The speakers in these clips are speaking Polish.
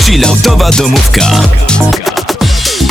Chilloutowa domówka.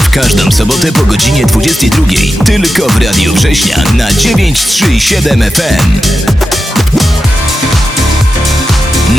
W każdą sobotę po godzinie 22. Tylko w Radiu Września na 937 FM.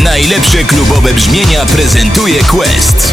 Najlepsze klubowe brzmienia prezentuje Quest.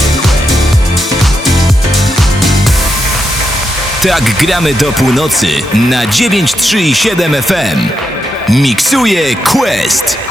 Tak gramy do północy na 937 FM. Miksuje Quest.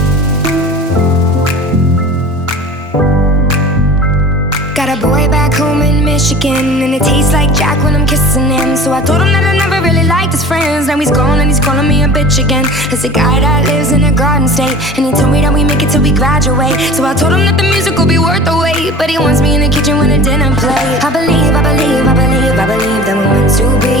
Jack when I'm kissing him So I told him that I never really liked his friends Now he's gone and he's calling me a bitch again It's a guy that lives in a garden state And he told me that we make it till we graduate So I told him that the music will be worth the wait But he wants me in the kitchen when the dinner play I believe, I believe, I believe, I believe that we're meant to be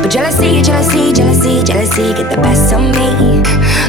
but jealousy, jealousy, jealousy, jealousy get the best of me.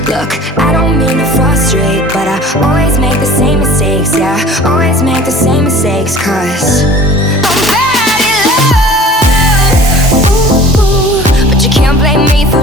Look, I don't mean to frustrate, but I always make the same mistakes, yeah. Always make the same mistakes, cause.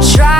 try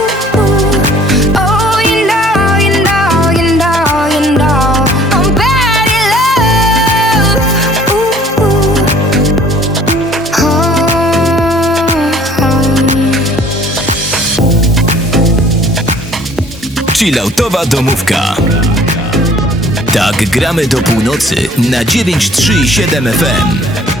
gramy do północy na 937 FM.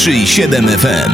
937 FM.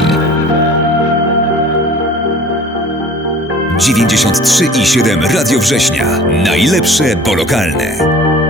93,7 Radio Września. Najlepsze polokalne. Chilloutowa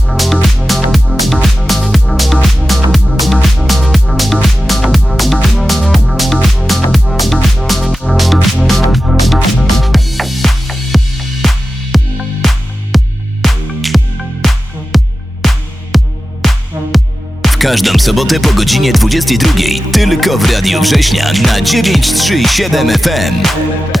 godzinie 22. Tylko w Radiu Września na 937 FM.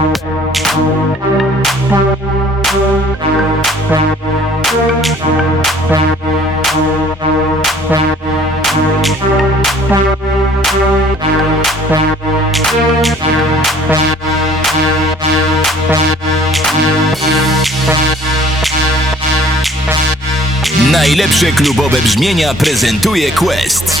Najlepsze klubowe brzmienia prezentuje Quest.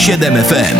937 FM.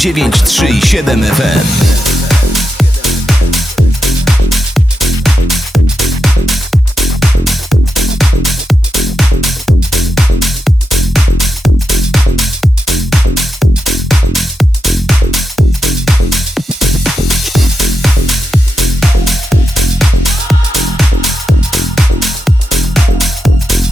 937 FM.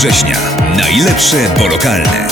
Września. Najlepsze polokalne. Tak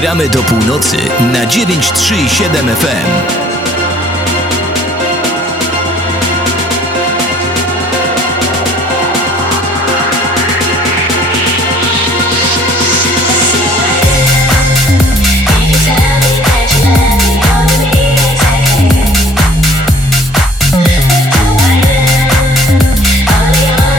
gramy do północy na 937 FM.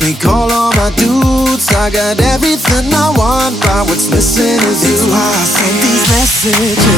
makes me call all my dudes. I got everything I want, but what's missing is you. It's why I send these messages.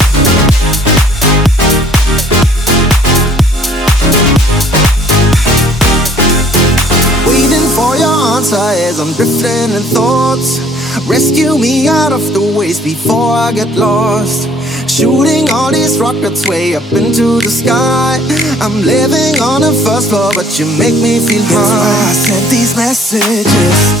I'm living on the first floor, but you make me feel high. That's why I sent these messages.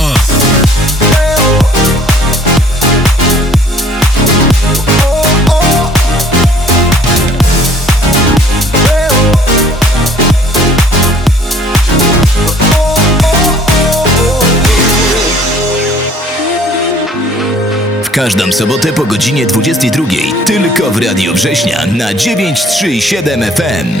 Sobotę po godzinie 22. Tylko w Radio Września na 937 FM.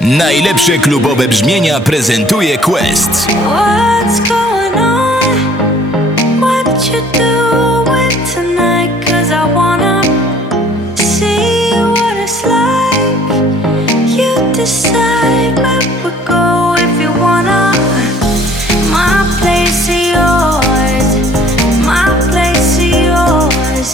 Najlepsze klubowe brzmienia prezentuje Quest.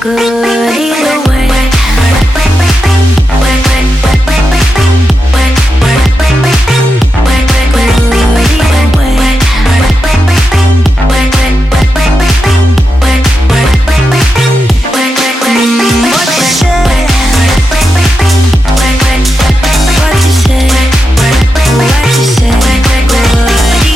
good.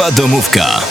Chilloutowa domówka.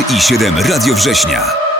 I 7 Radio Września.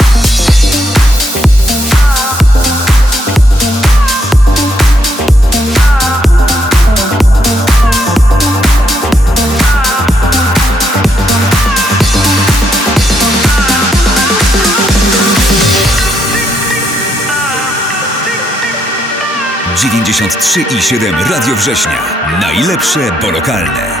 93,7 Radio Września. Najlepsze, bo lokalne.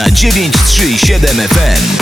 Na 937 FM.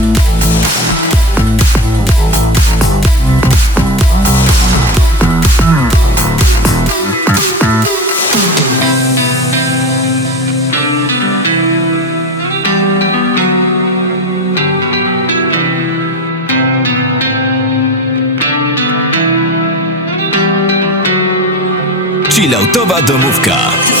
Chilloutowa domówka.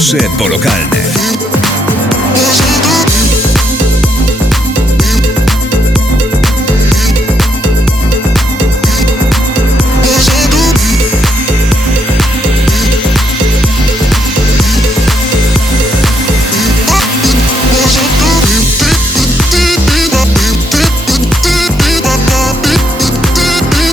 Najlepsze polokalne.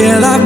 till I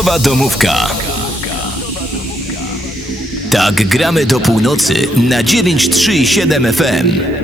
Chilloutowa domówka. Tak gramy do północy na 937 FM.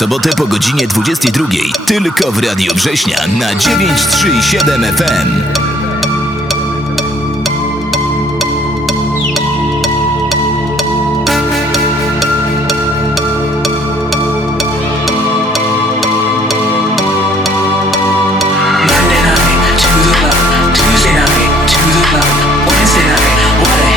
Sobotę po godzinie 22. Tylko w Radio Września na 937 FM.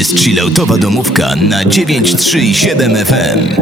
Jest chilloutowa domówka na 937 FM.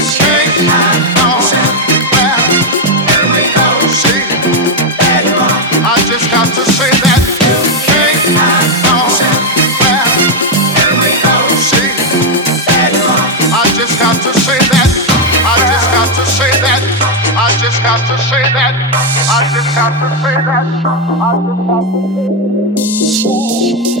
have to say that. I just have to say that. I just have to say that.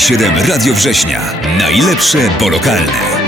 Siedem Radio Września. Najlepsze, bo lokalne.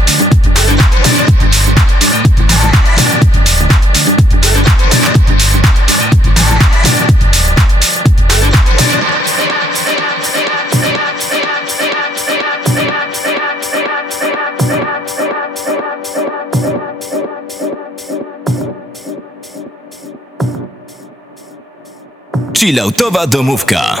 Chilloutowa domówka.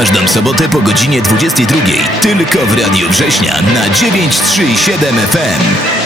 Każdą sobotę po godzinie 22. Tylko w Radiu Września na 937 FM.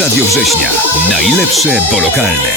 Radio Września. Najlepsze, bo lokalne.